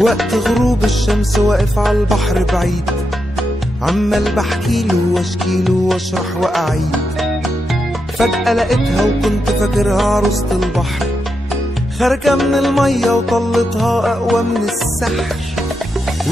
وقت غروب الشمس واقف على البحر بعيد. عمال بحكيله واشكيله واشرح وأعيد. فجأة لقيتها وكنت فاكرها عروسة البحر. خارجة من المية وطلتها أقوى من السحر.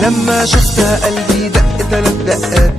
لما شفتها قلبي دق تلات دقات.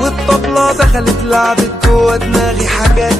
والطبلة دخلت لعبت جوا دماغي حاجات.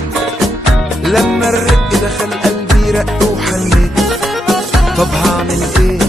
لما الرق دخل قلبي رق وحنيت طب هعمل إيه؟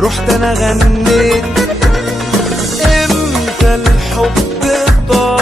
رحت أنا غنيت. إمتى الحب طال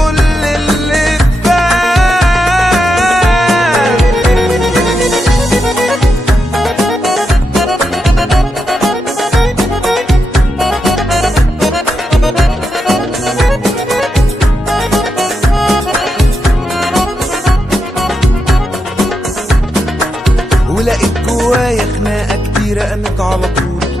ولقيت جوايا خناقة كتيرة قامت على طول.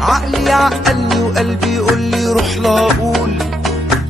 عقلي عقلني وقلبي يقول لي روح لا أقول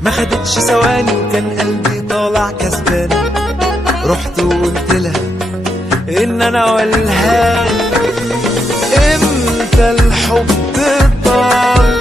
ما خدتش ثواني وكان قلبي طالع كسبان. رحت وقلت لها إن أنا والهان إمتى الحب طال؟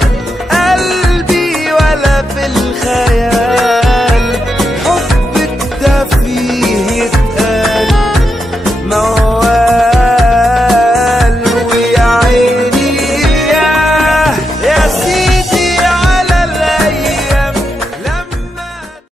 قلبي ولا في الخيال. حبك ده فيه